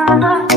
Swagger.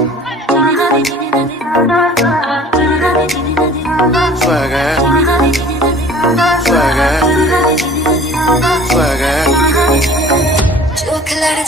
Swagger. Chocolate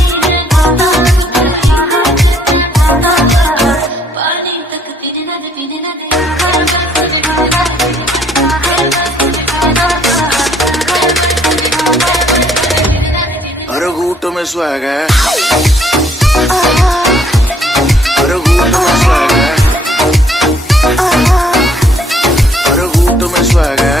swagger.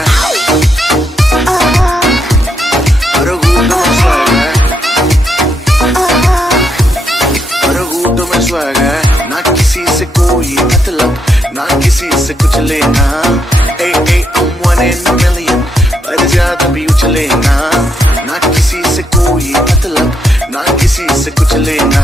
पूछ लेना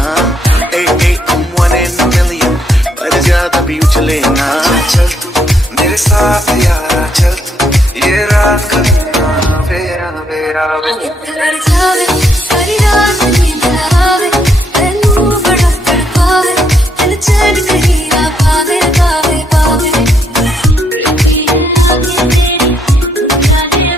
ए, ए, I'm one in a million पर ज़्यादा भी उछलेना चल तू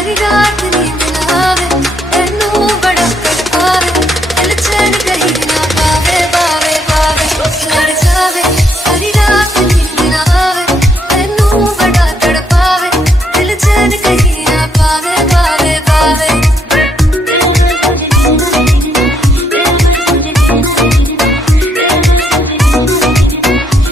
सारी रात नींद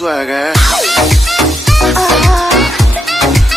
swagger.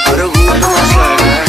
Pero gusto me swagger.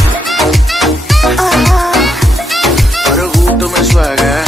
Pero gusto me swagger.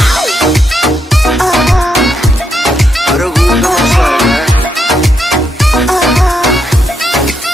Pero gusto me swagger.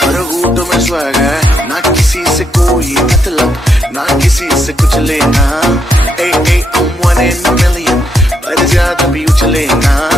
Pero gusto me swagger. ना किसी से कोई मतलब ना किसी से कुछ लेना ए ए I'm one in a million पर ज़्यादा भी उछलेना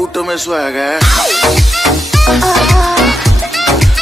घूट में सुहागा है।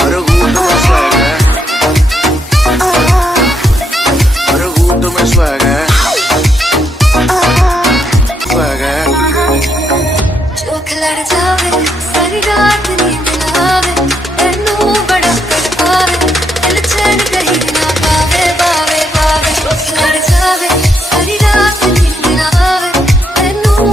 अरे घूट में सुहागा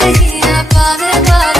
तेरी ना पावे पावे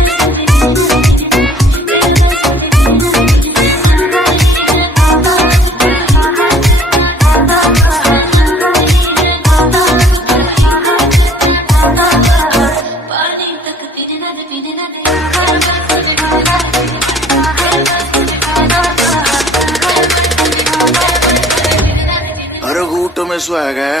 juguito me suega.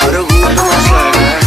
Por el juguito me suega.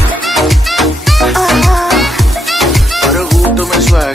Por el juguito me suega.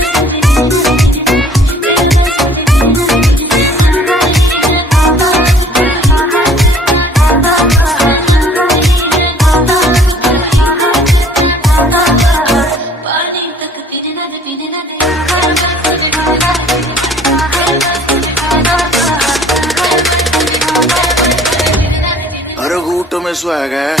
swagger.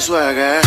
suegra.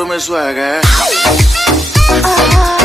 tome su haga. Ah,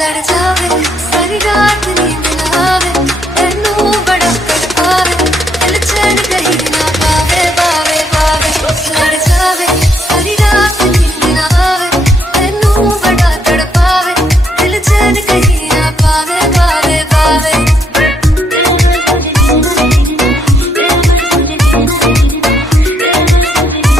let it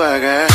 swagger.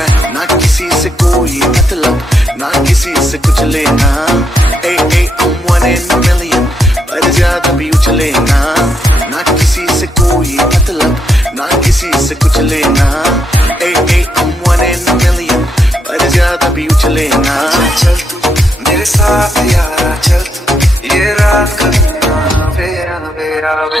गिरावे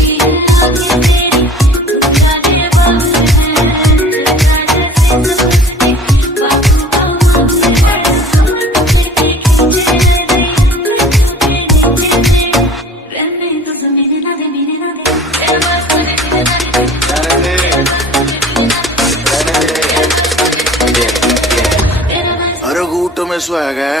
में सुहागा है।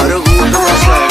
और घूट में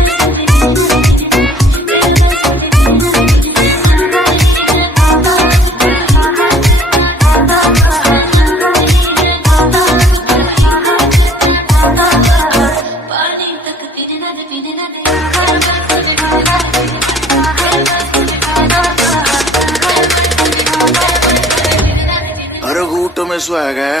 में स्वैग है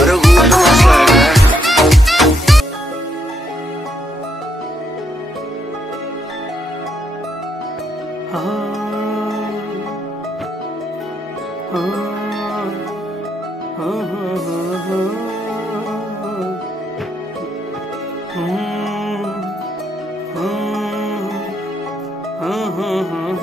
अरे घूट में स्वैग है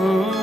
Mm-hmm.